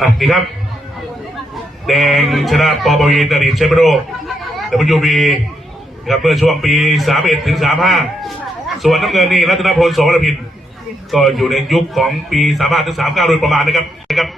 อะนี่ครับ แดงชนะปอปวีนอดีตแชมป์โลก WB นะครับเมื่อช่วงปี 31 ถึง 35 ส่วนน้ำเงินนี่รัตนพลโสรพินก็อยู่ในยุคของปี35ถึง39 โดยประมาณนะครับนะครับ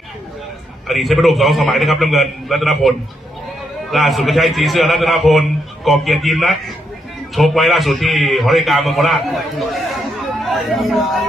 อดีตแชมป์โลกสองสมัยนะครับน้ำเงินรัตนพลล่าสุดก็ใช้สีเสื้อรัตนพลกอบเกียรติยิมนะชกไว้ล่าสุดที่หอนาฬิกาเมืองโคราช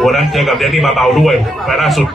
วันนั้นเจอกับเดนนี่มาเบาด้วยไปล่าสุด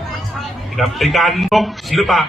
นะครับเป็นการชกศิลปะ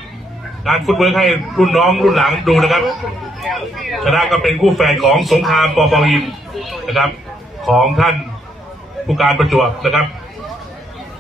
การฟุตเวิร์กให้รุ่นน้องรุ่นหลังดูนะครับชนะก็เป็นคู่แฝดของสงครามปอปออินนะครับ ของท่านผู้การประจวบนะครับ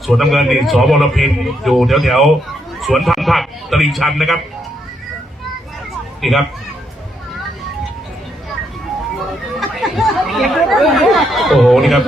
ส่วนน้ำเงินนี่สวรพินอยู่แถวแถวๆสวนพันธุ์ผักตลิ่งชันนะครับนี่ครับโอ้โหนี่ครับ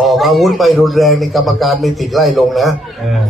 ออกอาวุธไม่รุนแรงในกรรมการไม่ติดไล่ลงนะเออ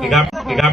นี่ครับนี่ครับ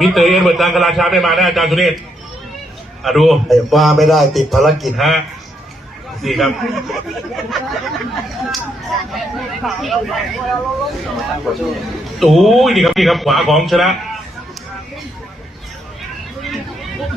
มิสเตอร์เอ็นเวิร์ดจังกราชาไม่มานะอาจารย์สุเนศอะดูไอ้ว่าไม่ได้ติดภารกิจฮะนี่ครับโอ้ยนี่ครับนี่ครับขวาของชนะ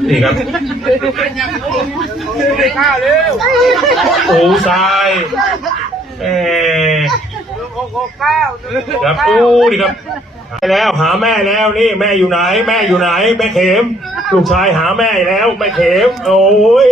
นี่ครับโอ้ซ้าย เออครับโอ้นี่ครับไปแล้วหาแม่แล้วนี่แม่อยู่ไหน แม่อยู่ไหน แม่เข็ม ลูกชายหาแม่แล้วแม่เข็ม โอ้ย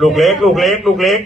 ลูกเล็ก ลูกเล็ก ลูกเล็ก